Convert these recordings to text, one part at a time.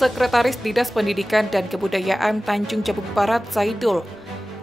Sekretaris Dinas Pendidikan dan Kebudayaan Tanjung Jabung Barat Zaidul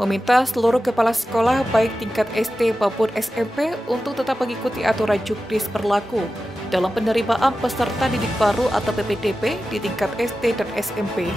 meminta seluruh kepala sekolah baik tingkat SD maupun SMP untuk tetap mengikuti aturan juknis berlaku dalam penerimaan peserta didik baru atau PPDB di tingkat SD dan SMP.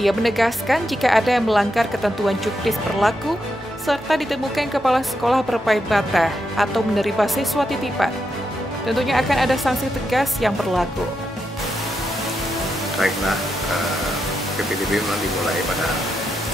Ia menegaskan jika ada yang melanggar ketentuan juknis berlaku, serta ditemukan kepala sekolah bermain bata atau menerima siswa titipan, tentunya akan ada sanksi tegas yang berlaku baiklah eh, PPDB memang dimulai pada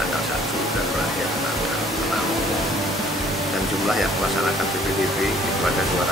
tanggal 1 dan berakhir tanggal 6 dan jumlah yang melaksanakan PPDB itu ada 289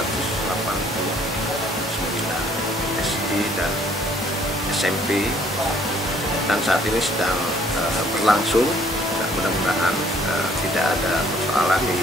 SD dan SMP dan saat ini sedang uh, berlangsung dan mudah-mudahan uh, tidak ada persoalan di,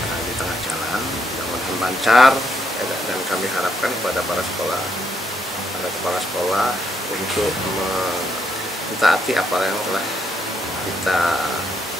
uh, di tengah jalan. Dan lancar dan kami harapkan kepada para sekolah para kepala sekolah untuk mentaati apa yang telah kita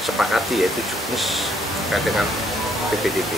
sepakati yaitu juknis terkait dengan PPDB.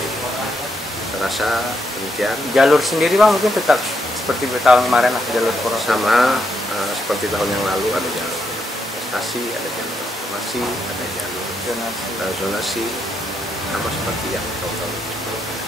Saya rasa demikian. Jalur sendiri bang mungkin tetap seperti tahun kemarin lah jalur poros. Sama uh, seperti tahun yang lalu ada jalur prestasi, ada jalur informasi, ada jalur zonasi, uh, zonasi sama seperti yang tahun-tahun sebelumnya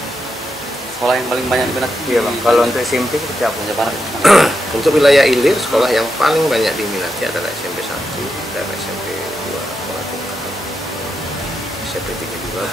sekolah yang paling banyak diminati iya bang kalau untuk SMP seperti apa untuk wilayah Ilir sekolah yang paling banyak diminati adalah SMP 1 dan SMP 2 sekolah tunggal SMP 3 juga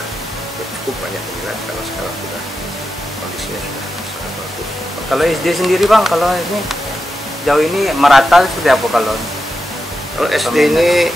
cukup banyak diminati karena sekarang sudah kondisinya sudah sangat bagus. Kalau SD sendiri bang kalau ini jauh ini merata seperti apa kalau kalau SD ini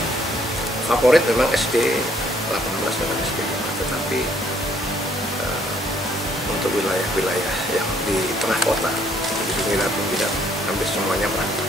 favorit memang SD 18 dengan SD 5 tetapi untuk wilayah-wilayah yang di tengah kota. Pinggiran pun tidak hampir semuanya merata.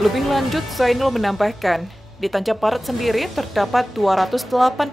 Lebih lanjut, Zainul menambahkan, di Tanjung Barat sendiri terdapat 289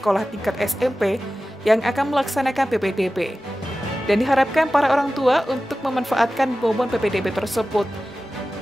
sekolah tingkat SMP yang akan melaksanakan PPDB. Dan diharapkan para orang tua untuk memanfaatkan momen PPDB tersebut.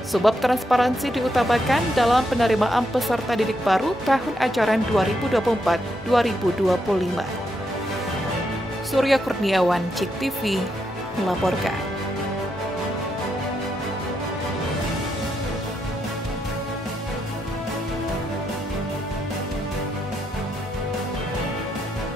Sebab transparansi diutamakan dalam penerimaan peserta didik baru tahun ajaran 2024-2025. Surya Kurniawan, Cik TV, melaporkan.